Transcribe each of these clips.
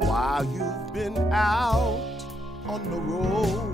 While you've been out on the road,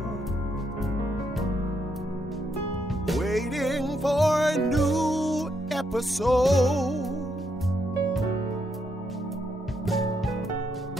waiting for a new episode.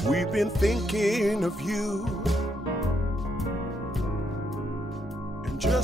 We've been thinking of you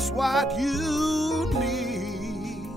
just what you need.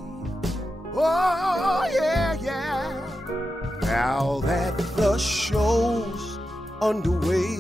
Oh, yeah, yeah. Now that the show's underway,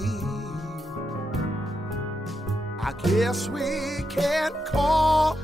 I guess we can call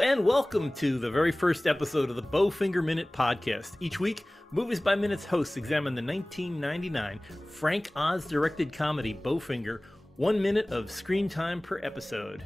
And welcome to the very first episode of the Bowfinger Minute podcast. Each week, Movies by Minutes hosts examine the 1999 Frank Oz directed comedy Bowfinger, one minute of screen time per episode.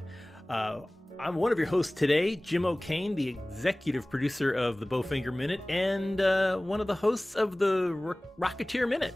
Uh, I'm one of your hosts today, Jim O'Kane, the executive producer of the Bowfinger Minute, and uh, one of the hosts of the Ro- Rocketeer Minute.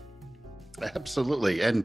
Absolutely, and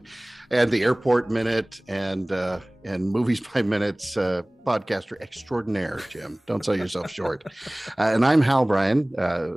and the Airport Minute and uh, and Movies by Minutes uh, podcaster extraordinaire, Jim. Don't sell yourself short. Uh, and I'm Hal Bryan, uh,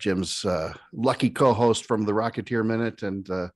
Jim's uh, lucky co-host from the Rocketeer Minute, and uh,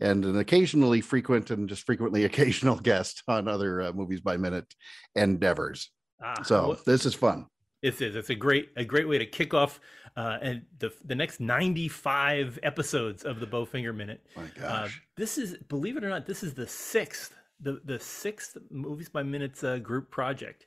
and an occasionally frequent and just frequently occasional guest on other uh, Movies by Minute endeavors. Ah, So what- this is fun. This is. It's a great a great way to kick off uh, and the the next 95 episodes of the Bowfinger Minute. My Uh, gosh, this is, believe it or not, this is the sixth the the sixth movies by minutes uh, group project,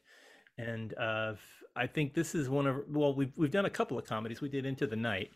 and uh, I think this is one of well we've we've done a couple of comedies. We did Into the Night,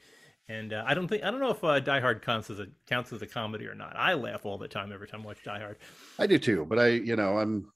and uh, I don't think I don't know if uh, Die Hard counts as a counts as a comedy or not. I laugh all the time every time I watch Die Hard. I do too. But I, you know, I'm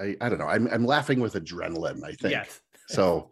I, I don't know. I'm I'm laughing with adrenaline. I think. Yes, So,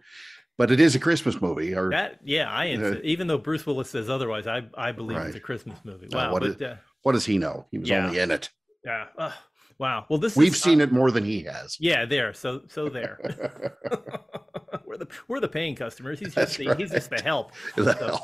but it is a Christmas movie. Or that yeah I insist. even though Bruce Willis says otherwise, I I believe it's a Christmas movie. Uh, Wow, what but is- uh, what does he know? He was Yeah. only in it. yeah, uh, wow. Well, this We've is, seen uh, it more than he has. Yeah, there. So so there. we're the we're the paying customers. He's just the, he's just the help. The So- help.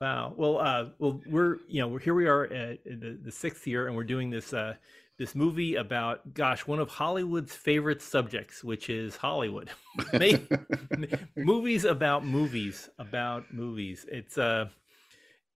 Wow. Well, uh, well, we're you know we're here we are at the, the sixth year, and we're doing this uh, this movie about gosh one of Hollywood's favorite subjects, which is Hollywood. Movies about movies about movies. It's uh,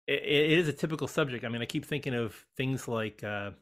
it, it is a typical subject. I mean, I keep thinking of things like. Uh,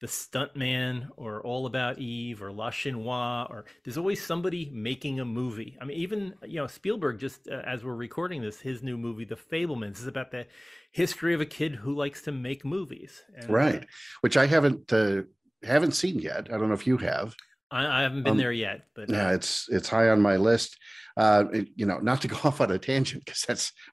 the Stuntman, or All About Eve, or La Chinoise, or there's always somebody making a movie. I mean, even you know Spielberg. Just uh, as we're recording this, his new movie, The Fabelmans, is about the history of a kid who likes to make movies. And, uh, Right. Which I haven't uh, haven't seen yet. I don't know if you have. I, I haven't been Um, there yet, but Yeah, uh, it's it's high on my list. Uh, you know, not to go off on a tangent because that's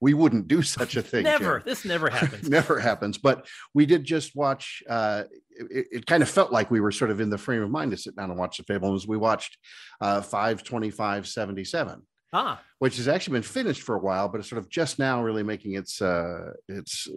we wouldn't do such a thing. never. Jim. This never happens. never happens. But we did just watch. Uh, it, it kind of felt like we were sort of in the frame of mind to sit down and watch the Fabelmans. We watched uh, five twenty five seventy seven. Ah, which has actually been finished for a while, but it's sort of just now really making its uh, its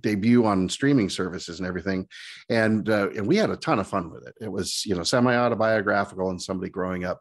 debut on streaming services and everything. And uh, and we had a ton of fun with it. It was you know semi autobiographical and somebody growing up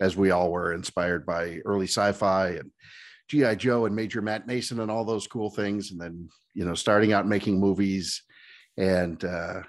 as we all were, inspired by early sci-fi and GI Joe and Major Matt Mason and all those cool things, and then you know starting out making movies and. Uh,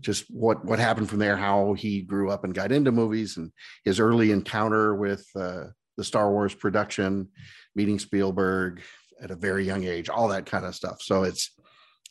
just what what happened from there how he grew up and got into movies and his early encounter with uh, the Star Wars production, meeting Spielberg at a very young age, all that kind of stuff. So it's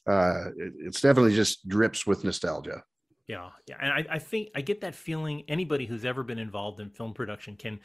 uh, it- it's definitely just drips with nostalgia. yeah, yeah. And I, I think I get that feeling. Anybody who's ever been involved in film production can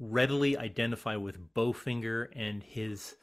readily identify with Bowfinger and his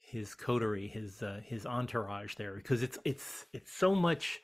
his coterie, his uh, his entourage there, because it's it's it's so much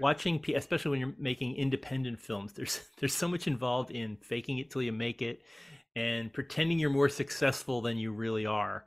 watching pe- especially when you're making independent films there's there's so much involved in faking it till you make it and pretending you're more successful than you really are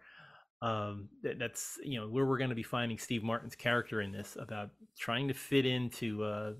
um that, that's you know where we're going to be finding steve martin's character in this about trying to fit into uh,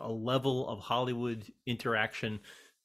a level of hollywood interaction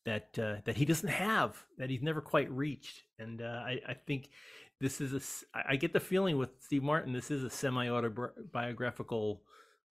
that uh, that he doesn't have that he's never quite reached and uh, I, I think this is a. I get the feeling with steve martin this is a semi-autobiographical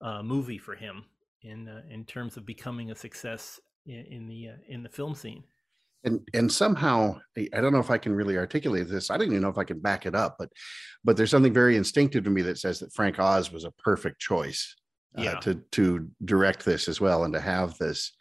uh, movie for him in uh, in terms of becoming a success in, in the uh, in the film scene. and and somehow I don't know if I can really articulate this. I don't even know if I can back it up, but but there's something very instinctive to me that says that Frank Oz was a perfect choice uh, Yeah. to to direct this as well and to have this,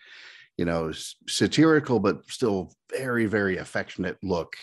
you know, satirical but still very very affectionate look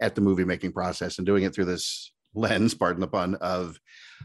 at the movie making process and doing it through this lens, pardon the pun, of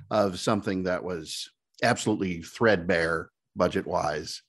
of something that was absolutely threadbare budget wise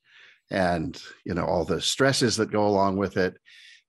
and you know all the stresses that go along with it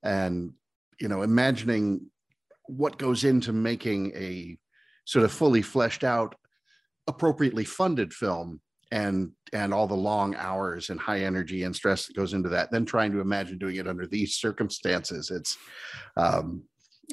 and you know imagining what goes into making a sort of fully fleshed out appropriately funded film and and all the long hours and high energy and stress that goes into that then trying to imagine doing it under these circumstances it's um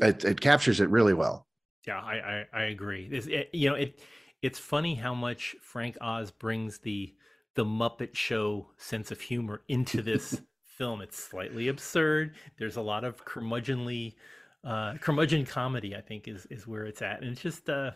it, it captures it really well Yeah, I I, I agree. This, it, you know, it it's funny how much Frank Oz brings the the Muppet Show sense of humor into this film. It's slightly absurd. There's a lot of curmudgeonly, uh, curmudgeon comedy. I think is is where it's at, and it's just uh,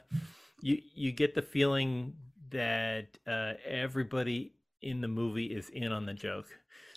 you you get the feeling that uh, everybody in the movie is in on the joke.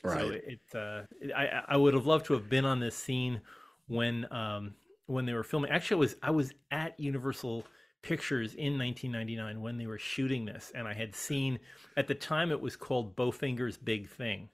So Right. it, uh, I I- I would have loved to have been on this scene when um when they were filming. Actually, I was I was at Universal Pictures in 1999 when they were shooting this, and I had seen at the time it was called Bowfinger's Big Thing,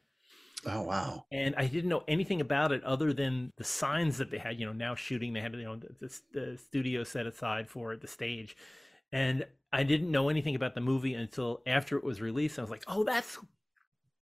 oh wow and I didn't know anything about it other than the signs that they had. You know, now shooting they had you know the, the, the studio set aside for it, the stage, and I didn't know anything about the movie until after it was released. I was like, oh, that's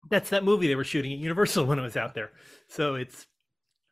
that's that movie they were shooting at Universal when it was out there. So it's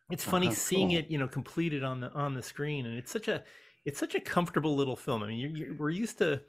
it's oh, funny Oh, seeing cool. it, you know, completed on the on the screen, and it's such a it's such a comfortable little film. I mean, you're, you're, we're used to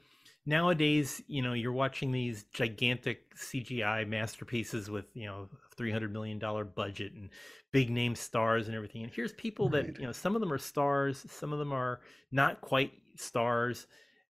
nowadays, you know, you're watching these gigantic CGI masterpieces with you know three hundred million dollar budget and big name stars and everything. And here's people that you know, some of them are stars, some of them are not quite stars,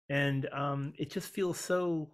and um, it just feels so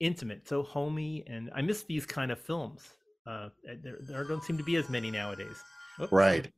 intimate, so homey, and I miss these kind of films. Uh, there, there don't seem to be as many nowadays. Oops. right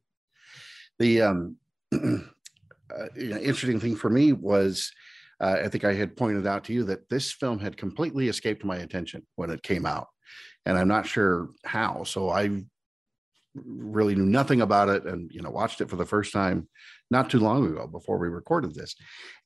the um uh, you know, interesting thing for me was uh, i think i had pointed out to you that this film had completely escaped my attention when it came out and i'm not sure how so i really knew nothing about it and you know watched it for the first time not too long ago before we recorded this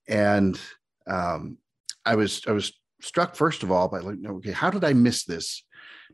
and um i was i was struck first of all by like okay how did i miss this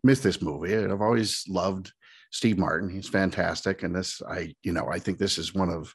miss this movie and i've always loved Steve Martin. He's fantastic. And this, I, you know, I think this is one of,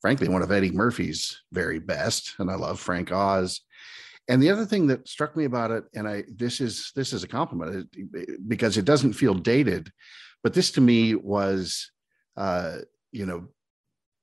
frankly, one of Eddie Murphy's very best. And I love Frank Oz. And the other thing that struck me about it, and I, this is, this is a compliment because it doesn't feel dated, but this to me was, uh, you know,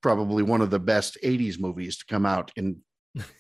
probably one of the best 80s movies to come out in,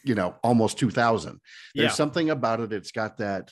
you know, almost 2000. There's Yeah. something about it. It's got that,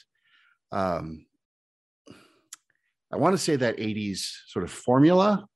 um, I want to say that 80s sort of formula,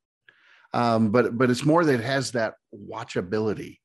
um, but but it's more that it has that watchability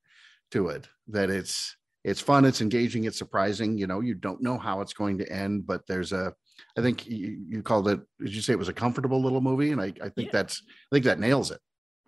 to it. That it's it's fun, it's engaging, it's surprising. You know, you don't know how it's going to end, but there's a. I think you, you called it. Did you say it was a comfortable little movie? And I, I think Yeah. that's I think that nails it.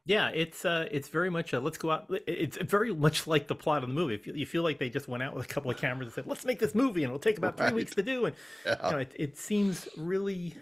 Yeah, it's uh, it's very much a let's go out. It's very much like the plot of the movie. If you, you feel like they just went out with a couple of cameras and said, "Let's make this movie," and it'll take about three Right. weeks to do, and you know, it, it seems really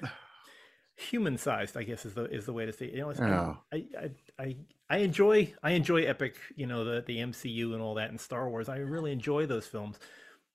human sized. I guess is the is the way to say it. You know, Yeah. I, I I I enjoy I enjoy epic. You know, the the MCU and all that, and Star Wars. I really enjoy those films,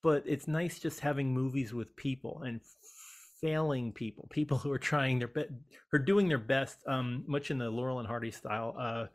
but it's nice just having movies with people and failing people, people who are trying their best, who are doing their best, um, much in the Laurel and Hardy style. Uh,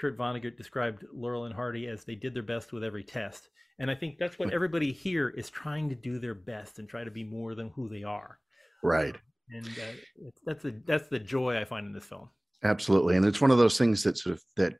Kurt Vonnegut described Laurel and Hardy as they did their best with every test. And I think that's what everybody here is trying to do their best and try to be more than who they are. Right. And uh, that's the that's the joy I find in this film. Absolutely. And it's one of those things that sort of that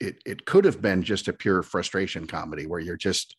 it it could have been just a pure frustration comedy where you're just,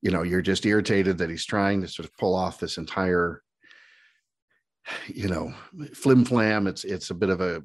you know, you're just irritated that he's trying to sort of pull off this entire, you know, flim flam. It's it's a bit of a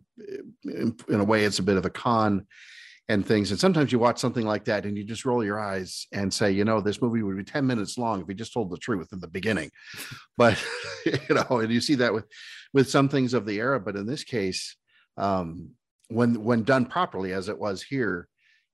in, in a way, it's a bit of a con and things. And sometimes you watch something like that and you just roll your eyes and say, you know, this movie would be 10 minutes long if he just told the truth in the beginning. But you know, and you see that with with some things of the era, but in this case, um, when when done properly, as it was here,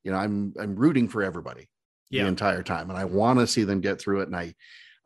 you know, I'm I'm rooting for everybody the entire time, and I want to see them get through it. And I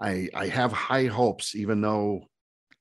I I have high hopes, even though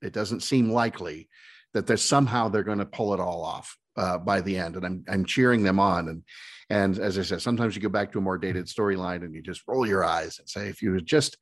it doesn't seem likely that there's somehow they're going to pull it all off uh, by the end, and I'm I'm cheering them on. And and as I said, sometimes you go back to a more dated storyline and you just roll your eyes and say, if you just,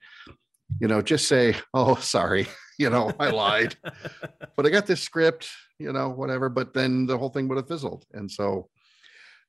you know, just say, oh, sorry, you know, I lied, but I got this script, you know, whatever. But then the whole thing would have fizzled, and so.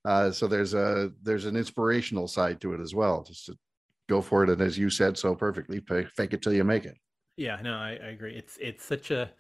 Uh, so there's a there's an inspirational side to it as well, just to go for it. And as you said so perfectly, fake it till you make it. Yeah, no, I, I agree. It's it's such a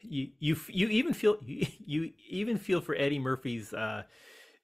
you you you even feel you, you even feel for Eddie Murphy's uh,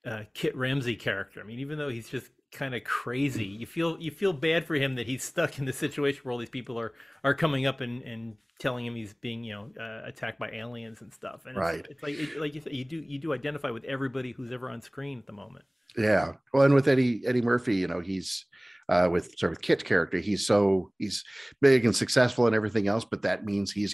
uh, Kit Ramsey character. I mean, even though he's just kind of crazy, you feel you feel bad for him that he's stuck in the situation where all these people are are coming up and and telling him he's being you know uh, attacked by aliens and stuff. And right, it's, it's like it, like you said, you do you do identify with everybody who's ever on screen at the moment. Yeah, well, and with Eddie Eddie Murphy, you know, he's uh, with sort of Kit's character. He's so he's big and successful and everything else, but that means he's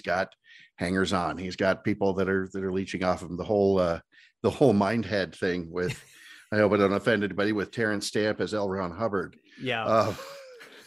got hangers on. He's got people that are that are leeching off of him. The whole uh, the whole mind head thing with I hope I don't offend anybody with Terence Stamp as L. Ron Hubbard. Yeah. Uh,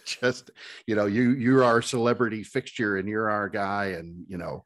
just you know you you're our celebrity fixture and you're our guy and you know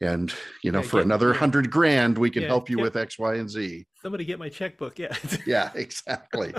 and you know yeah, for get, another hundred grand we can yeah, help you get, with x y and z somebody get my checkbook yeah yeah exactly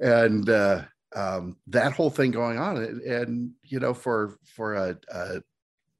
and uh um, that whole thing going on and, and you know for for a, a,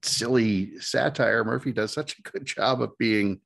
silly satire murphy does such a good job of being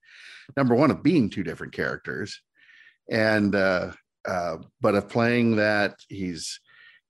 number one of being two different characters and uh, uh, but of playing that he's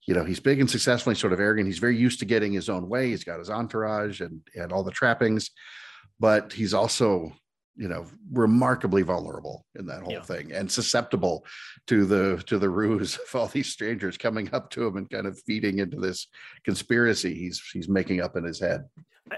you know he's big and successful he's sort of arrogant he's very used to getting his own way he's got his entourage and and all the trappings but he's also you know remarkably vulnerable in that whole yeah. thing and susceptible to the to the ruse of all these strangers coming up to him and kind of feeding into this conspiracy he's he's making up in his head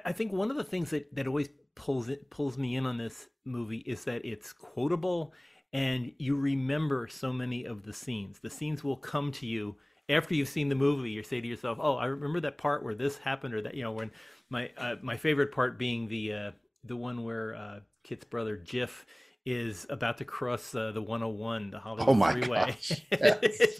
i think one of the things that that always pulls it pulls me in on this movie is that it's quotable and you remember so many of the scenes. The scenes will come to you after you've seen the movie. You say to yourself oh i remember that part where this happened or that you know when my uh, my favorite part being the uh, the one where uh, Kit's brother Jiff is about to cross uh, the 101, the Hollywood oh my Freeway. Yes. it's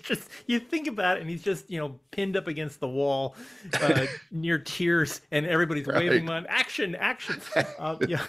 just you think about it, and he's just you know pinned up against the wall uh, near tears, and everybody's right. waving on action, action. Um, yeah,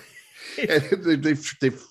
they've, they've, they've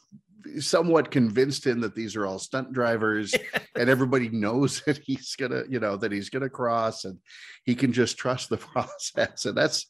somewhat convinced him that these are all stunt drivers and everybody knows that he's gonna you know that he's gonna cross and he can just trust the process and that's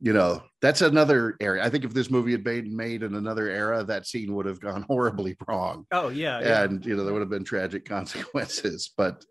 you know that's another area. I think if this movie had been made in another era that scene would have gone horribly wrong. Oh yeah, yeah. and you know there would have been tragic consequences but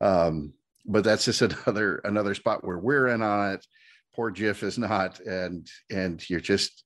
um but that's just another another spot where we're in on it. Poor jiff is not and and you're just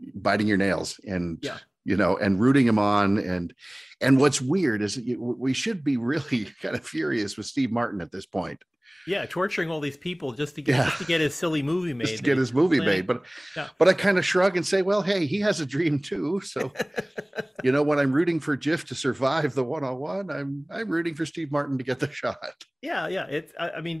biting your nails and yeah. you know and rooting him on. And and what's weird is we should be really kind of furious with steve martin at this point yeah, torturing all these people just to get yeah. just to get his silly movie made. Just to get his movie made, but yeah. but I kind of shrug and say, well, hey, he has a dream too. So, you know, when I'm rooting for Jiff to survive the 101, I'm I'm rooting for Steve Martin to get the shot. Yeah, yeah. It's I, I mean,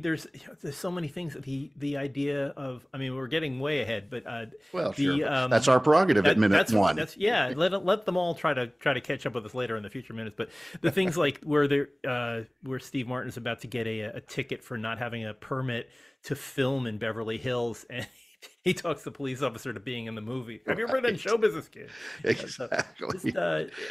there's you know, there's so many things. The the idea of I mean, we're getting way ahead, but uh, well, the, sure. Um, that's our prerogative that, at minute that's, one. That's yeah. Let let them all try to try to catch up with us later in the future minutes. But the things like where they uh, where Steve Martin is about to get a, a ticket for not having a permit to film in Beverly Hills and he talks the police officer to being in the movie. Have you ever been show business kid? Exactly. Just, uh,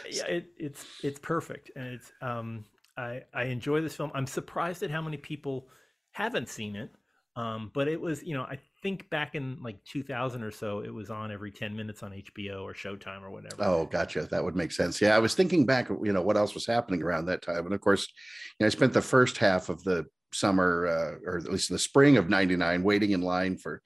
yeah, it, it's it's perfect, and it's um, I I enjoy this film. I'm surprised at how many people haven't seen it. Um, but it was, you know, I think back in like 2000 or so, it was on every 10 minutes on HBO or Showtime or whatever. Oh, gotcha. That would make sense. Yeah, I was thinking back, you know, what else was happening around that time, and of course, you know, I spent the first half of the summer uh, or at least the spring of 99 waiting in line for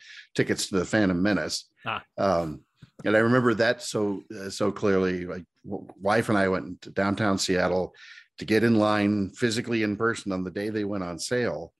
tickets to the phantom menace. Ah. um, and i remember that so uh, so clearly like wife and i went to downtown seattle to get in line physically in person on the day they went on sale.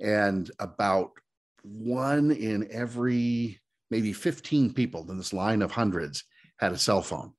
And about one in every maybe 15 people in this line of hundreds had a cell phone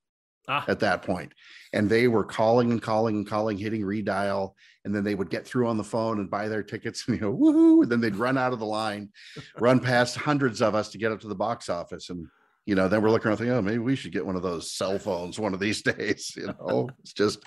ah. at that point. And they were calling and calling and calling, hitting redial. And then they would get through on the phone and buy their tickets and you know, woohoo. And then they'd run out of the line, run past hundreds of us to get up to the box office. And, you know, then we're looking around thinking, oh, maybe we should get one of those cell phones one of these days. You know, it's just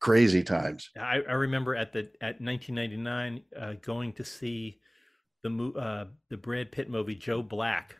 crazy times. I, I remember at the at 1999 uh, going to see the uh, the Brad Pitt movie Joe Black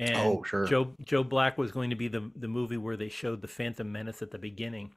and Oh, sure. Joe Joe Black was going to be the the movie where they showed the Phantom Menace at the beginning,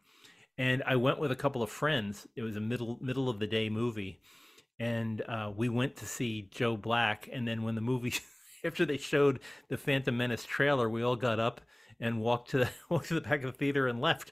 and I went with a couple of friends. It was a middle middle of the day movie, and uh, we went to see Joe Black. And then when the movie after they showed the Phantom Menace trailer, we all got up and walked to the walked to the back of the theater and left.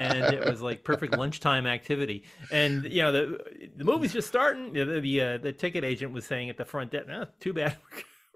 and it was like perfect lunchtime activity. And you know the the movie's just starting. The the, uh, the ticket agent was saying at the front desk, "No, too bad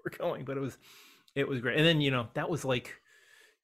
we're going," but it was it was great. And then you know that was like,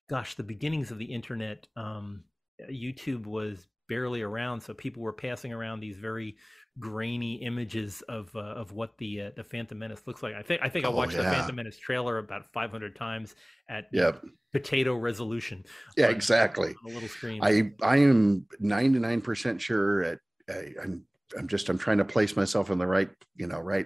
gosh, the beginnings of the internet. Um, YouTube was barely around, so people were passing around these very grainy images of uh, of what the uh, the Phantom Menace looks like. I think I think I Oh, watched the. Phantom Menace trailer about 500 times at Yep. potato resolution Yeah, on- exactly. on a little screen. I I am 99% sure at I, I'm I'm just I'm trying to place myself in the right, you know, right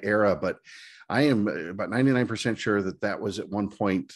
era, but I am uh, about 99% sure that that was at one point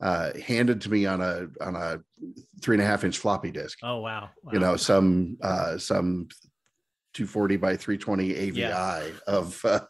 uh handed to me on a on a three and a half inch floppy disk. oh wow, You know, some uh some 240 by 320 AVI Yeah. of uh,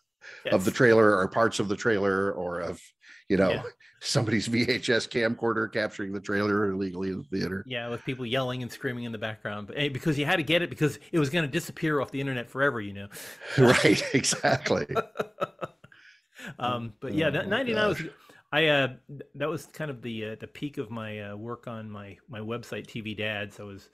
of the trailer or parts of the trailer or of you know Yeah. somebody's VHS camcorder capturing the trailer illegally in the theater. Yeah, with people yelling and screaming in the background, but because you had to get it because it was going to disappear off the internet forever, you know. right, exactly. um, but yeah, Oh, ninety nine was. I uh, that was kind of the uh, the peak of my uh, work on my my website TV Dads. I was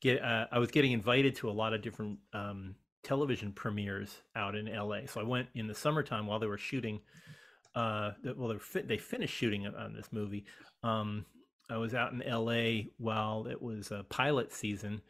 get uh, I was getting invited to a lot of different um, television premieres out in LA. So I went in the summertime while they were shooting. Uh, well, they fi- they finished shooting on- this movie. Um, I was out in LA while it was uh, pilot season,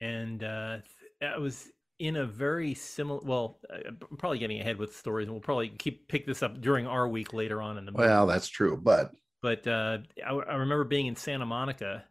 and uh, I was in a very similar. Well, I'm probably getting ahead with stories, and we'll probably keep pick this up during our week later on in the movie. Well, that's true, but But uh, I, I remember being in Santa Monica,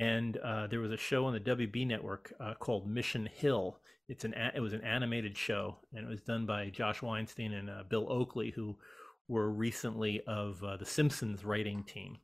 and uh, there was a show on the WB network uh, called Mission Hill. It's an a- it was an animated show, and it was done by Josh Weinstein and uh, Bill Oakley, who were recently of uh, the Simpsons writing team.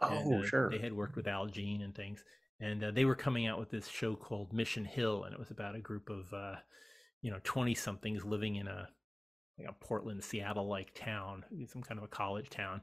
And, oh, uh, sure. They had worked with Al Jean and things, and uh, they were coming out with this show called Mission Hill, and it was about a group of uh, you know twenty somethings living in a like a Portland, Seattle like town, some kind of a college town,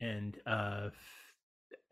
and uh,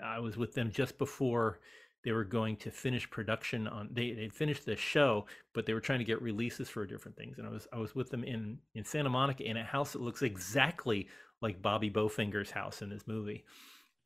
I was with them just before they were going to finish production on they they finished the show but they were trying to get releases for different things. And i was i was with them in in santa monica in a house that looks exactly like bobby bowfinger's house in this movie.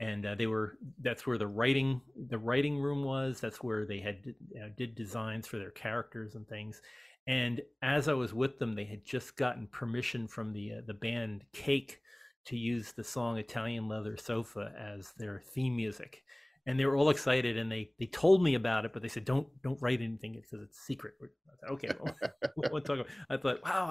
And uh, they were that's where the writing the writing room was. That's where they had uh, did designs for their characters and things. And as i was with them they had just gotten permission from the uh, the band cake to use the song italian leather sofa as their theme music and they were all excited and they they told me about it but they said don't don't write anything because it's secret. I said, okay well, we won't talk about i thought wow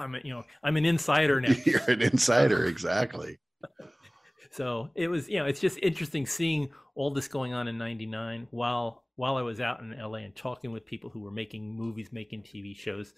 i'm a, you know i'm an insider now. You're an insider, exactly. so it was you know it's just interesting seeing all this going on in 99 while while i was out in la and talking with people who were making movies making tv shows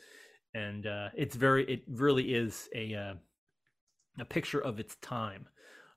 and uh it's very it really is a uh, a picture of its time.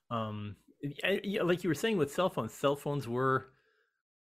Um like you were saying with cell phones cell phones were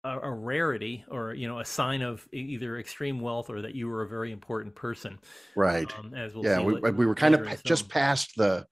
a, a rarity or you know a sign of either extreme wealth or that you were a very important person Right. um, as we'll yeah, we, la- we were kind of just past the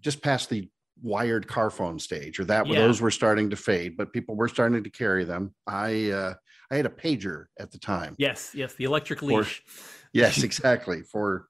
just past the wired car phone stage or that Yeah. those were starting to fade but people were starting to carry them i uh i had a pager at the time yes yes the electric For- leash yes exactly for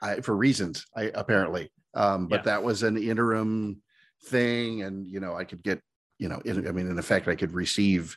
i for reasons i apparently um but Yeah. that was an interim thing and you know i could get you know in, i mean in effect i could receive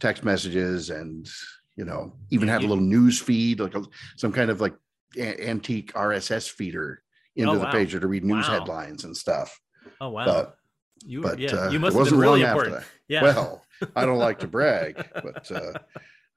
text messages and you know even have a little news feed like a, some kind of like a- antique rss feeder into Oh, the wow. pager to read news Wow. headlines and stuff. Oh wow. But- you but yeah uh, you it must have wasn't really long important after that. Yeah. Well i don't like to brag but uh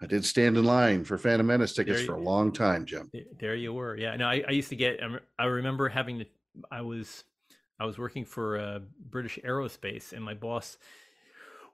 i did stand in line for phantom menace tickets you- for a long time jim. There you were yeah. No i, I used to get i remember having to i was i was working for uh, british aerospace and my boss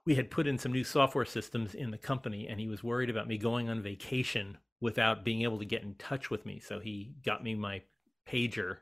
we had put in some new software systems in the company and he was worried about me going on vacation without being able to get in touch with me so he got me my pager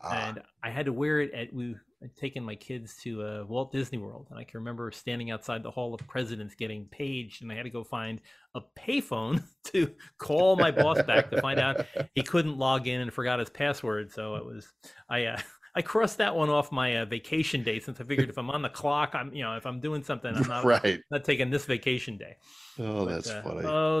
Ah, and I had to wear it at we had taken my kids to uh, Walt Disney World, and I can remember standing outside the Hall of Presidents getting paged, and I had to go find a payphone to call my boss back to find out he couldn't log in and forgot his password. So it was I uh, I crossed that one off my uh, vacation day since I figured if I'm on the clock, I'm you know if I'm doing something, I'm not right. not taking this vacation day. Oh, But, that's uh, funny. Oh,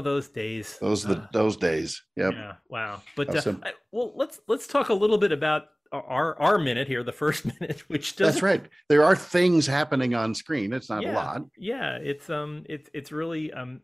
those days. those the Uh, those days. Yep. Yeah. Wow. But How uh, I, well, let's let's talk a little bit about our our minute here, the first minute, which does That's right. There are things happening on screen. It's not a lot. Yeah, it's um, it's it's really um,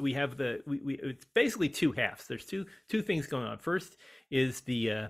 we have the we, we it's basically two halves. There's two two things going on. First is the uh,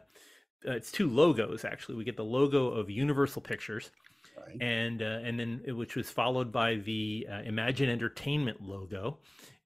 uh, it's two logos actually. We get the logo of Universal Pictures, Right. and uh, and then which was followed by the uh, Imagine Entertainment logo,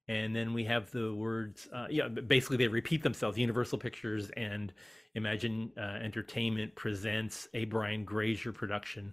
and then we have the words. Uh, yeah, basically they repeat themselves. Universal Pictures and Imagine uh, Entertainment presents a Brian Grazer production,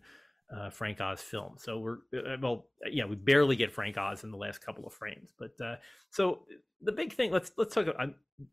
uh, Frank Oz film. So we're uh, well, yeah, we barely get Frank Oz in the last couple of frames, but uh, so the big thing. Let's let's talk about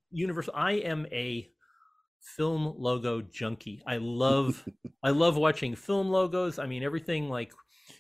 Universal. I am a film logo junkie. I love I love watching film logos. I mean everything like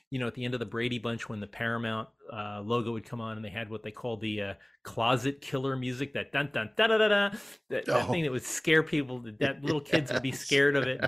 you know at the end of the Brady Bunch when the Paramount uh, logo would come on and they had what they called the uh, closet killer music that dun dun da da da da that, that Oh. thing that would scare people that, that little kids would be scared of it.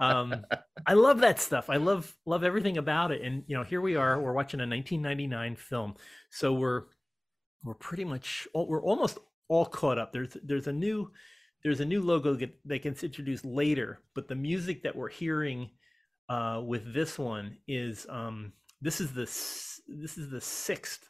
Um, I love that stuff. I love love everything about it. And you know, here we are. We're watching a 1999 film, so we're we're pretty much all, we're almost all caught up. There's there's a new there's a new logo that, that gets introduced later, but the music that we're hearing uh, with this one is um, this is the this is the sixth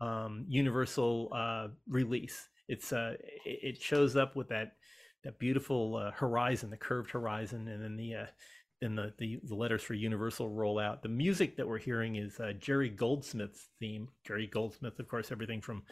um, Universal uh, release. It's uh, it, it shows up with that that beautiful uh, horizon, the curved horizon, and then the uh, then the, the the letters for Universal roll out. The music that we're hearing is uh, Jerry Goldsmith's theme. Jerry Goldsmith, of course, everything from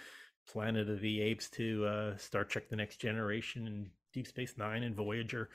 Planet of the Apes to uh, Star Trek: The Next Generation and Deep Space Nine and Voyager.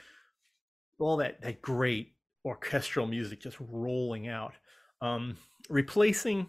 All that that great orchestral music just rolling out, um, replacing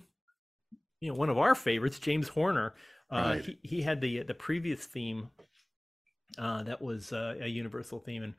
you know one of our favorites, James Horner. Uh, Right. he, he had the the previous theme uh, that was uh, a universal theme, and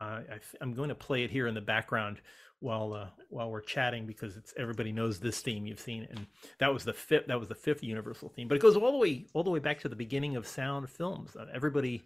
uh, I, I'm going to play it here in the background while uh, while we're chatting because it's everybody knows this theme. You've seen it, and that was the fifth that was the fifth universal theme. But it goes all the way all the way back to the beginning of sound films. Uh, everybody,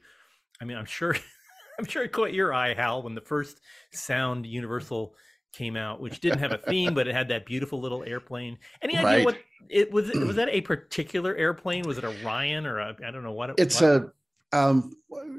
I mean, I'm sure I'm sure it caught your eye, Hal, when the first sound universal came out, which didn't have a theme, but it had that beautiful little airplane. Any idea Right. what it was? Was that a particular airplane? Was it a Ryan or a I don't know what? It, was it's what- a um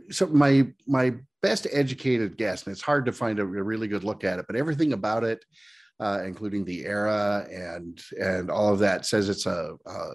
so my my best educated guess and it's hard to find a, a really good look at it but everything about it uh including the era and and all of that says it's a, a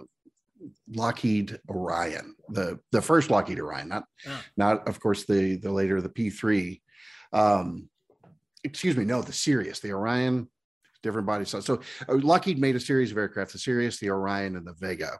lockheed orion the the first lockheed orion not Ah. not of course the the later the p3 um excuse me no the sirius the orion different body size so uh, lockheed made a series of aircraft the sirius the orion and the vega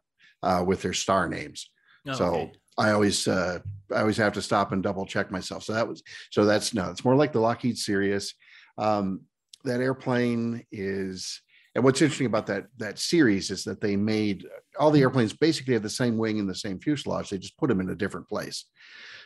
uh with their star names oh, so okay. I always uh I always have to stop and double check myself. So that was so that's no, it's more like the Lockheed Sirius. Um that airplane is and what's interesting about that that series is that they made all the airplanes basically have the same wing and the same fuselage. They just put them in a different place.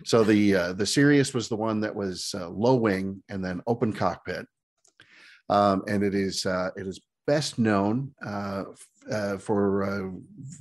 So the uh, the Sirius was the one that was uh, low wing and then open cockpit, um, and it is uh, it is best known uh, uh, for uh,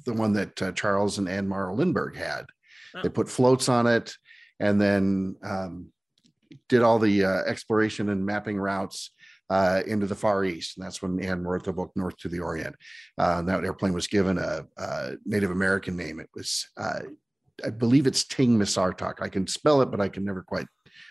the one that uh, Charles and Ann Morrow Lindbergh had. They put floats on it, and then um, did all the uh, exploration and mapping routes uh, into the Far East. And that's when Anne wrote the book North to the Orient. Uh, that airplane was given a, a Native American name. It was, uh, I believe it's Tingmissartoq. I can spell it, but I can never quite,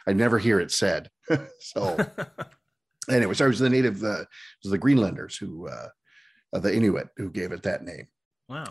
I never hear it said. so anyway, so it was the native, uh, it was the Greenlanders who, uh, the Inuit who gave it that name. wow.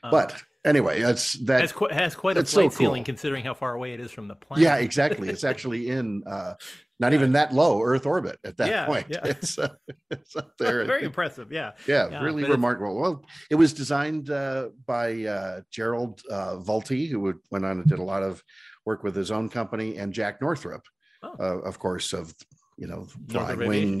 Uh, But anyway, that's that. has quite, has quite a that's so flight ceiling cool. considering how far away it is from the planet. Yeah, exactly. It's actually in uh, not even that low Earth orbit at that Yeah, point. yeah. It's, uh, it's up there. Very impressive. Yeah. yeah, yeah, really remarkable. Well, it was designed uh, by uh, Gerald uh, Vultee, who went on and did a lot of work with his own company, and Jack Northrop, Oh. uh, of course, of you know flying wing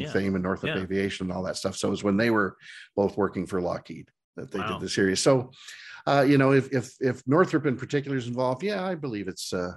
yeah. fame and Northrop. Aviation and all that stuff. So it was when they were both working for Lockheed that they Wow. did the series. So, uh, you know, if if if Northrop in particular is involved, yeah, I believe it's uh,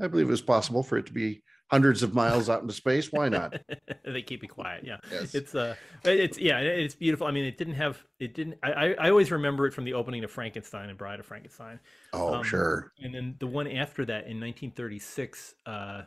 I believe it's possible for it to be hundreds of miles out into space. Why not? they keep it quiet. Yeah. Yes. It's uh, it's yeah, it's beautiful. I mean, it didn't have, it didn't. I I I always remember it from the opening of Frankenstein and Bride of Frankenstein. Oh, Um, sure. And then the one after that in 1936, uh,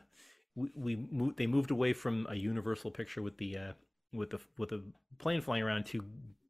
we, we moved, they moved away from a Universal picture with the uh, with the with a plane flying around to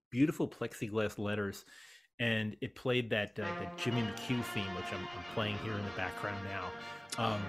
beautiful plexiglass letters, and it played that uh, that Jimmy McHugh theme, which I'm, I'm playing here in the background now. Um,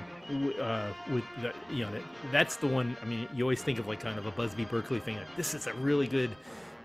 uh, with the, you know that, that's the one. I mean, you always think of like kind of a Busby Berkeley thing. Like this is a really good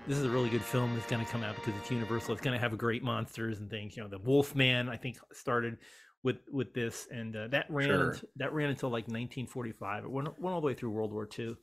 this is a really good film that's going to come out because it's universal it's going to have great monsters and things you know the wolfman i think started with with this and uh, that ran Sure. that ran until like 1945 it went, went all the way through world war ii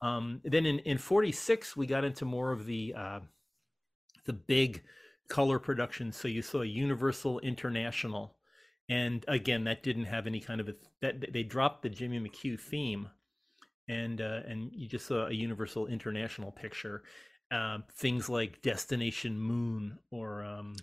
um, then in, in 46 we got into more of the uh, the big color productions so you saw universal international. And again that didn't have any kind of a that they dropped the jimmy mchugh theme and uh, and you just saw a universal international picture. Um, things like destination moon or um,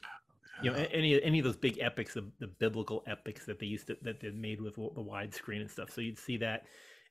you know any any of those big epics the, the biblical epics that they used to that they made with the widescreen and stuff. So you'd see that.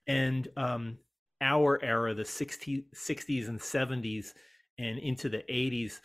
And um, our era the 60, 60s and 70s and into the 80s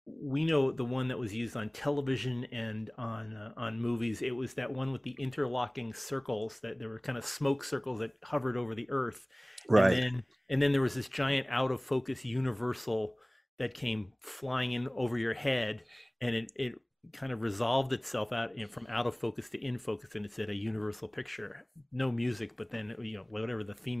we know the one that was used on television and on uh, on movies. It was that one with the interlocking circles that there were kind of smoke circles that hovered over the earth. Right. and then and then there was this giant out of focus universal that came flying in over your head and it, it kind of resolved itself out know, from out of focus to in focus and it said a universal picture. No music but then you know whatever the theme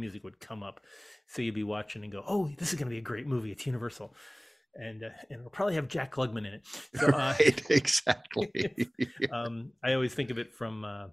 music would come up. So you'd be watching and go oh this is going to be a great movie. It's universal and uh, and it'll probably have jack klugman in it so uh, right. Exactly. um, I always think of it from, uh,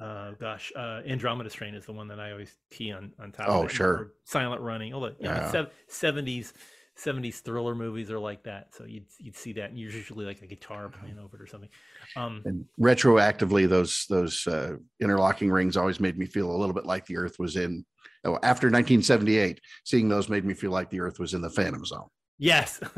uh, gosh, uh, Andromeda Strain is the one that I always key on on top. Oh, of it, sure. Silent Running, all the you know, Yeah. 70s 70s thriller movies are like that. So you'd you'd see that, and you're usually like a guitar playing over it or something. Um, and retroactively, those those uh, interlocking rings always made me feel a little bit like the Earth was in. Oh, after 1978, seeing those made me feel like the Earth was in the Phantom Zone. Yes.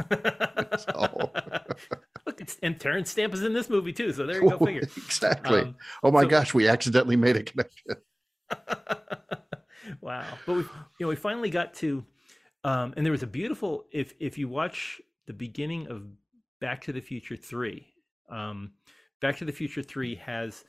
So- Look, it's, and Terence Stamp is in this movie too. So there you go. Figure. exactly. Um, oh my so- gosh, we accidentally made a connection. wow but we you know we finally got to um and there was a beautiful if if you watch the beginning of back to the future 3 um back to the future 3 has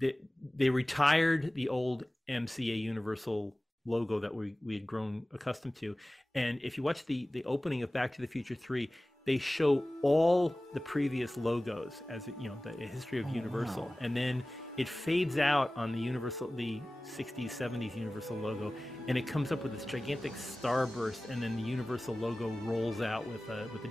they, they retired the old mca universal logo that we we had grown accustomed to. And if you watch the the opening of back to the future 3 they show all the previous logos as you know the history of Oh, universal. wow. and then it fades out on the universal the 60s 70s universal logo and it comes up with this gigantic starburst and then the universal logo rolls out with a with the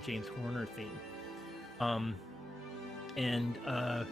james horner theme. Um and uh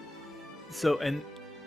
so and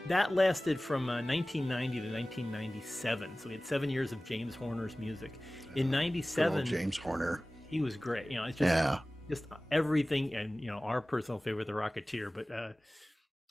that lasted from uh, 1990 to 1997 so we had seven years of james horner's music. In Good 97 James Horner. he was great. You know it's just Yeah. just everything and you know our personal favorite the rocketeer but uh,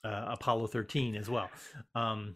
uh apollo 13 as well. Um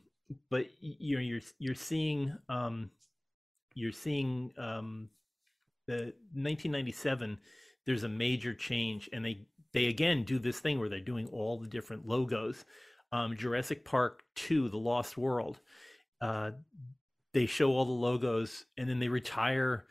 but you know you're you're seeing um you're seeing um the 1997 there's a major change and they they again do this thing where they're doing all the different logos um jurassic park 2 the lost world uh they show all the logos and then they retire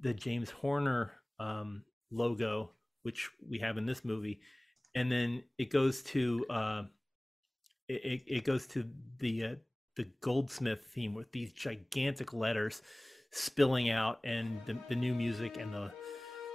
the james horner um logo which we have in this movie and then it goes to uh it, it goes to the uh, the goldsmith theme with these gigantic letters spilling out and the, the new music and the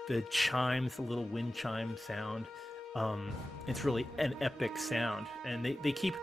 the chimes the little wind chime sound um it's really an epic sound and they, they keep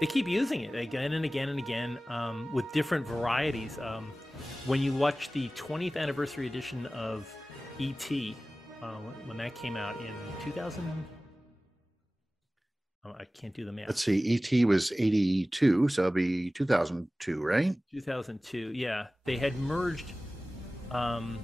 they keep using it again and again and again um, with different varieties um, when you watch the 20th anniversary edition of et uh, when, that came out in 2000 oh, i can't do the math Let's see. ET was 82, so it'll be 2002, right? 2002 yeah they had merged um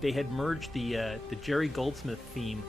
they had merged the uh the jerry goldsmith theme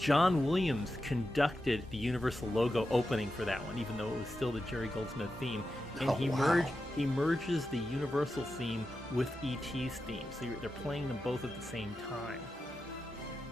john williams conducted the universal logo opening for that one even though it was still the jerry goldsmith theme and Oh, he wow. merged he merges the universal theme with et's theme so you're, they're playing them both at the same time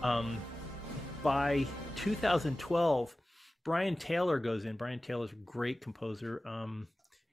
um by 2012 brian taylor goes in brian taylor's a great composer um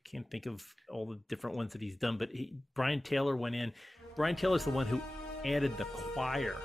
can't think of all the different ones that he's done, but he, Brian Taylor went in. Brian Taylor's the one who added the choir.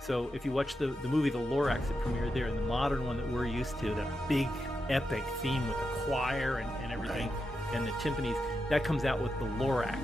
So if you watch the, the movie The Lorax that premiered there and the modern one that we're used to, that big epic theme with the choir and, and everything, and the timpanis. That comes out with the Lorax,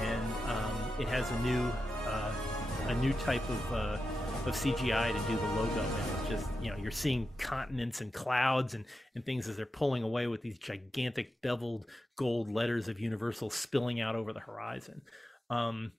and um, it has a new uh, a new type of uh, of CGI to do the logo, and it's just you know you're seeing continents and clouds and and things as they're pulling away with these gigantic beveled gold letters of Universal spilling out over the horizon. Um,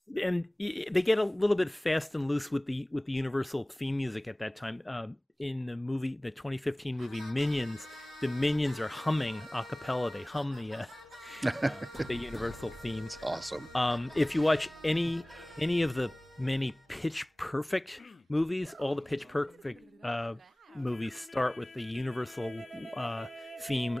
and they get a little bit fast and loose with the with the Universal theme music at that time. Um, in the movie, the 2015 movie Minions, the Minions are humming a cappella. They hum the uh, the Universal themes. Awesome. Um, if you watch any any of the many Pitch Perfect movies, all the Pitch Perfect uh, movies start with the Universal uh, theme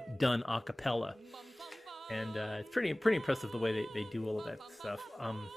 done a cappella, and uh, it's pretty pretty impressive the way they, they do all of that stuff. Um,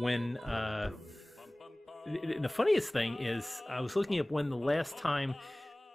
when uh, the funniest thing is, I was looking up when the last time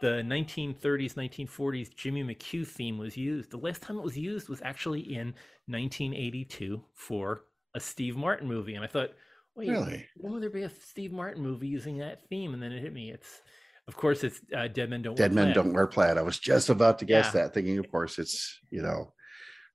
the 1930s, 1940s Jimmy McHugh theme was used. The last time it was used was actually in 1982 for a Steve Martin movie, and I thought, wait, Really? when would there be a Steve Martin movie using that theme? And then it hit me. It's, of course, it's uh, Dead Men Don't Dead Wear Men Plaid. Don't Wear Plaid. I was just about to guess Yeah. that, thinking, of course, it's you know,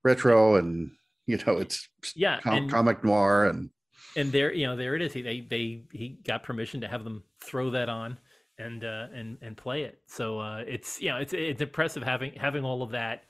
retro and you know, it's Yeah, com- and, comic noir and and there, you know, there it is. He, they, they, he got permission to have them throw that on and, uh, and, and play it. So uh, it's, you know, it's, it's impressive having, having all of that,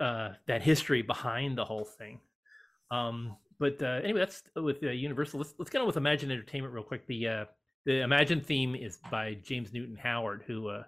uh, that history behind the whole thing. Um, but uh, anyway, that's with uh, Universal. Let's let's get on with Imagine Entertainment real quick. The uh, the Imagine theme is by James Newton Howard, who uh,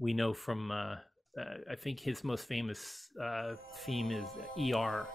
we know from uh, uh, I think his most famous uh, theme is ER.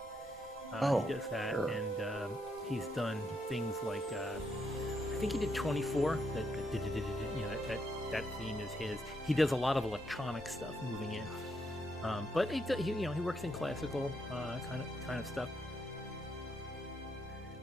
Uh, Oh, he does that, sure. and um, he's done things like uh, I think he did 24. That, that you know that, that that theme is his. He does a lot of electronic stuff moving in, um, but he, he you know he works in classical uh, kind of kind of stuff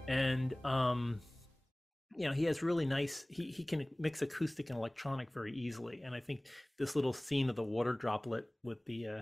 and um you know he has really nice he, he can mix acoustic and electronic very easily and i think this little scene of the water droplet with the uh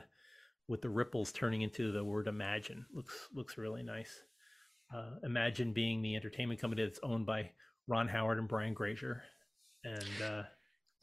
with the ripples turning into the word imagine looks looks really nice uh imagine being the entertainment company that's owned by ron howard and brian grazer and uh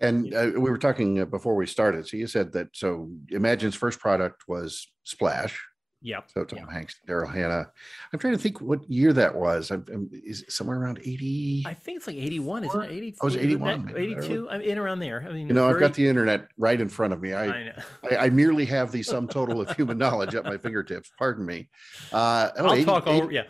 and uh, we were talking uh, before we started. So you said that so Imagine's first product was Splash. yeah So Tom Yeah. Hanks, Daryl Hannah. I'm trying to think what year that was. I'm, I'm- is it somewhere around 80? i think it's like 81 isn't it 80 Oh, it's is it 81. I don't 82 i'm in around there i mean you know, I've got the internet right in front of me. I, I know. I, I merely have the sum total of human knowledge at my fingertips. Pardon me. Uh, oh, i'll 80 talk 80 over yeah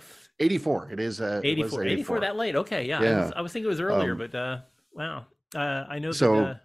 84. It is. Uh, it was 84, 84 that late okay yeah, I, was, I was thinking it was earlier Um, but uh wow uh i know so- that uh,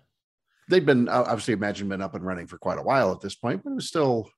They've been obviously Imagine been up and running for quite a while at this point, but it was still,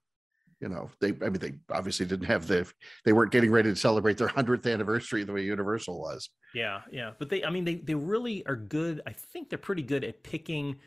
you know, they. I mean, they obviously didn't have the. They weren't getting ready to celebrate their hundredth anniversary the way Universal was. Yeah, yeah, but they, I mean, they they really are good. I think they're pretty good at picking,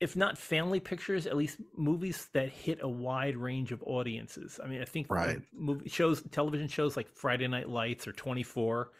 if not family pictures, at least movies that hit a wide range of audiences. I mean, I think Right. movie shows, television shows like Friday Night Lights or Twenty Four,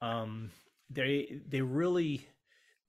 um, they they really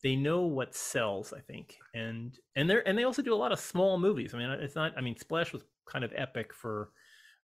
they know what sells. I think, and and they're and they also do a lot of small movies. I mean, it's not. I mean, Splash was kind of epic for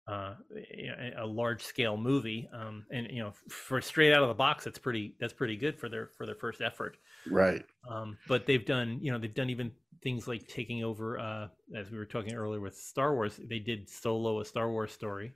uh, a- a large scale movie. Um, and you know, for straight out of the box, that's pretty that's pretty good for their for their first effort. Right. Um, but they've done you know they've done even things like taking over uh, as we were talking earlier with Star Wars. They did Solo, a Star Wars story.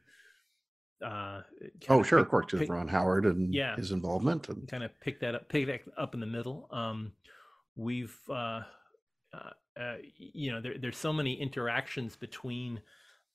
Uh, Oh, sure. Of course, pick- Ron Howard and Yeah. his involvement. And kind of pick that up, pick that up in the middle. Um, we've, uh, uh, uh, you know, there, there's so many interactions between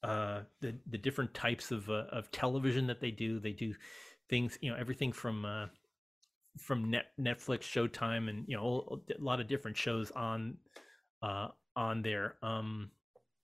uh, the the different types of uh, of television that they do. They do things, you know, everything from uh, from net Netflix, Showtime, and you know, a lot of different shows on uh, on there. Um,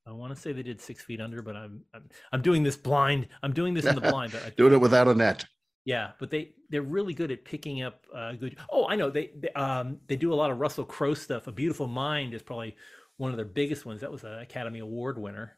I want to say they did Six Feet Under, but I'm I'm, I'm doing this blind. I'm doing this in the blind. but I- doing it without a net. yeah, but they they're really good at picking up uh, good. Oh, I know they they, um, they do a lot of Russell Crowe stuff. A Beautiful Mind is probably one of their biggest ones. That was an Academy Award winner.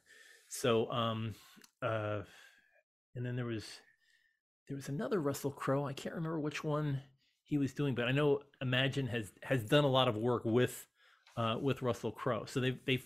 So, um, uh, and then there was there was another Russell Crowe. I can't remember which one he was doing, but I know Imagine has has done a lot of work with uh, with Russell Crowe. So they they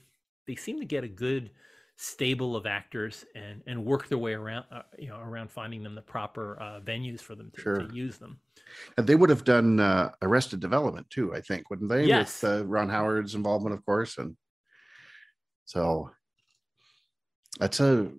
they seem to get a good stable of actors and and work their way around uh, you know around finding them the proper uh, venues for them to, Sure. to use them. And they would have done uh, Arrested Development too, I think, wouldn't they? Yes. With uh, Ron Howard's involvement, of course. And so that's a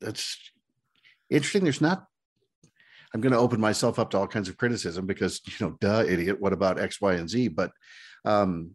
that's interesting. There's not. I'm going to open myself up to all kinds of criticism because you know, duh, idiot. What about X, Y, and Z? But um,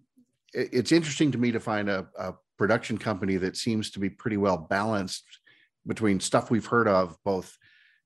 it's interesting to me to find a, a production company that seems to be pretty well balanced between stuff we've heard of, both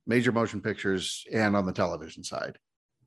major motion pictures and on the television side.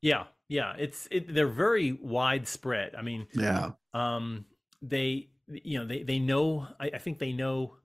Yeah, yeah. It's it, they're very widespread. I mean, Yeah. um, they you know they they know. I, I think they know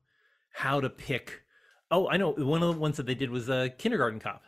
how to pick. Oh, I know. One of the ones that they did was a uh, Kindergarten Cop.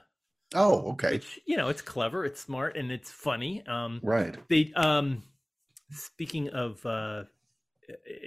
Oh, okay. Which you know, it's clever, it's smart, and it's funny. Um, Right. they um speaking of uh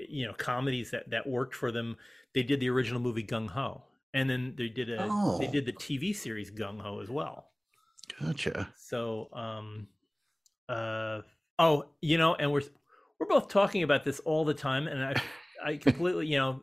you know comedies that that worked for them they did the original movie gung ho and then they did a they Oh. did the tv series gung ho as well Gotcha. so um uh oh you know and we're we're both talking about this all the time and i i completely you know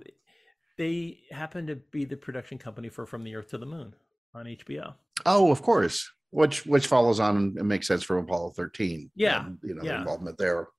they happen to be the production company for from the earth to the moon on hbo Oh, of course. Which which follows on and makes sense from Apollo 13. Yeah, and, you know, yeah. the involvement there.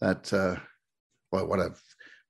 That uh what what a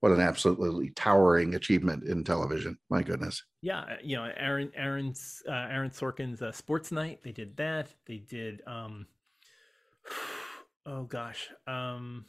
what an absolutely towering achievement in television. My goodness. Yeah, uh, you know, Aaron Aaron's uh, Aaron Sorkin's uh, Sports Night. They did that. They did. um Oh gosh, um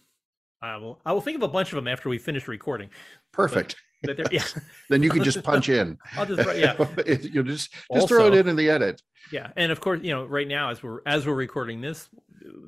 I will I will think of a bunch of them after we finish recording. Perfect. But they're, yeah, then you can just punch in. I'll just yeah you just just throw it in in the edit. yeah, and of course, you know, right now as we're as we're recording this,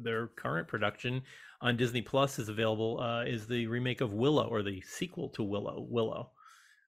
their current production on Disney Plus is available. Uh, is the remake of Willow or the sequel to Willow? Willow.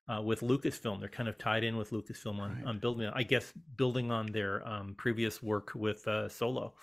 Uh, with Lucasfilm, they're kind of tied in with Lucasfilm on, Right. on building, I guess, building on their um, previous work with uh, Solo.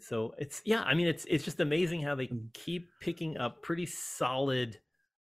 So it's yeah, I mean, it's it's just amazing how they keep picking up pretty solid,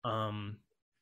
um,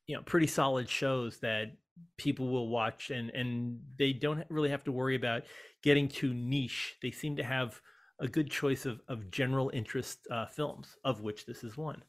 you know, pretty solid shows that people will watch, and and they don't really have to worry about getting too niche. They seem to have a good choice of of general interest uh, films, of which this is one.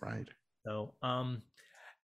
Right. So, um,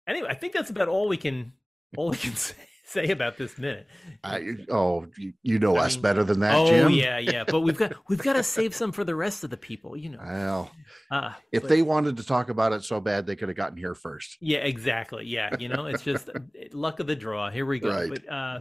anyway, I think that's about all we can all we can say, say about this minute. I oh you, you know I us mean, better than that, Jim. oh Jim. yeah, yeah, but we've got we've got to save some for the rest of the people, you know. Well, Uh, if but- they wanted to talk about it so bad, they could have gotten here first. yeah, exactly, yeah, you know, it's just uh, luck of the draw. Here we go. Right. But uh,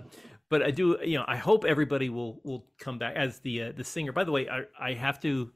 but I do, you know, I hope everybody will will come back as the uh, the singer. By the way, I I have to.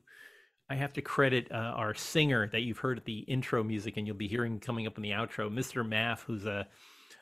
I have to credit uh, our singer that you've heard at the intro music, and you'll be hearing coming up in the outro, Mr. Maff, who's a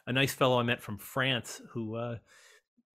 a nice fellow I met from France, who uh,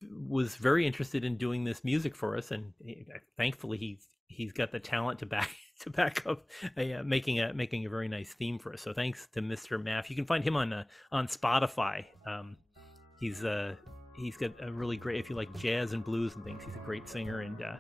was very interested in doing this music for us, and he, thankfully he's he's got the talent to back to back up uh, making a making a very nice theme for us. So thanks to Mr. Maff. You can find him on uh, on Spotify. Um, he's uh he's got a really great if you like jazz and blues and things. He's a great singer, and uh,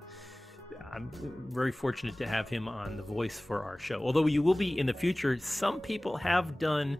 I'm very fortunate to have him on the voice for our show. Although you will be in the future, some people have done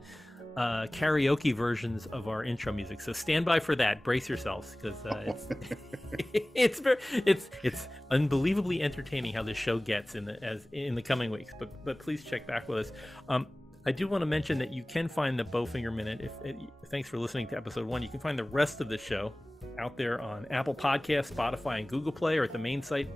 uh, karaoke versions of our intro music. So stand by for that. Brace yourselves because uh, it's it's it's it's unbelievably entertaining how this show gets in the as in the coming weeks. But but please check back with us. Um, I do want to mention that you can find the Bowfinger Minute. If, if thanks for listening to episode one, you can find the rest of the show out there on Apple Podcasts, Spotify, and Google Play, or at the main site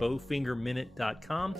bowfingerminute.com.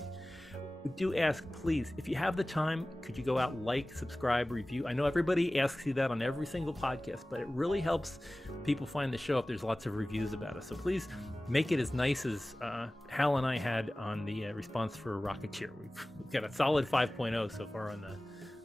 We do ask, please, if you have the time, could you go out, like, subscribe, review? I know everybody asks you that on every single podcast, but it really helps people find the show if there's lots of reviews about us. So please make it as nice as uh, Hal and I had on the uh, response for Rocketeer. We've, we've got a solid 5.0 so far on the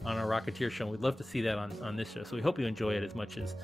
on our Rocketeer show. We'd love to see that on, on this show. So we hope you enjoy it as much as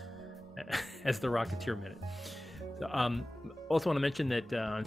as the Rocketeer Minute. So, um, also want to mention that uh, on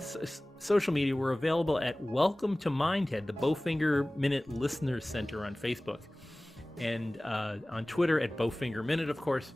social media, we're available at Welcome to Mindhead, the Bowfinger Minute Listeners Center on Facebook, and uh, on Twitter at Bowfinger Minute, of course.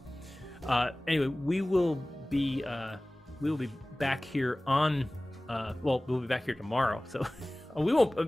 Uh, anyway, we will be uh, we will be back here on uh, well, we'll be back here tomorrow. So we won't. Uh,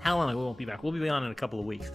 Hal and I won't be back. We'll be on in a couple of weeks,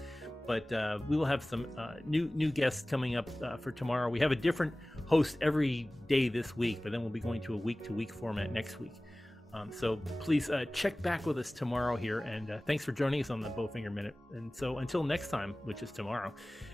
but uh, we will have some uh, new new guests coming up uh, for tomorrow. We have a different host every day this week, but then we'll be going to a week to week format next week. Um, so please uh, check back with us tomorrow here, and uh, thanks for joining us on the Bowfinger Minute. And so until next time, which is tomorrow,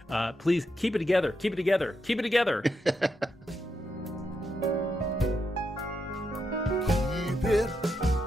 uh, please keep it together, keep it together, keep it together. Keep it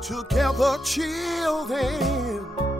together, children.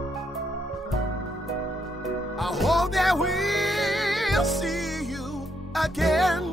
I hope that we'll see you again.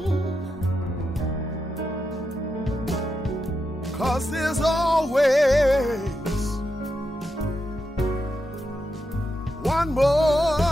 Cause there's always one more.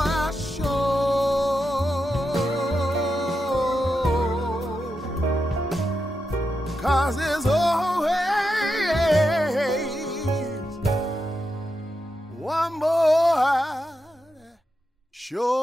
Show.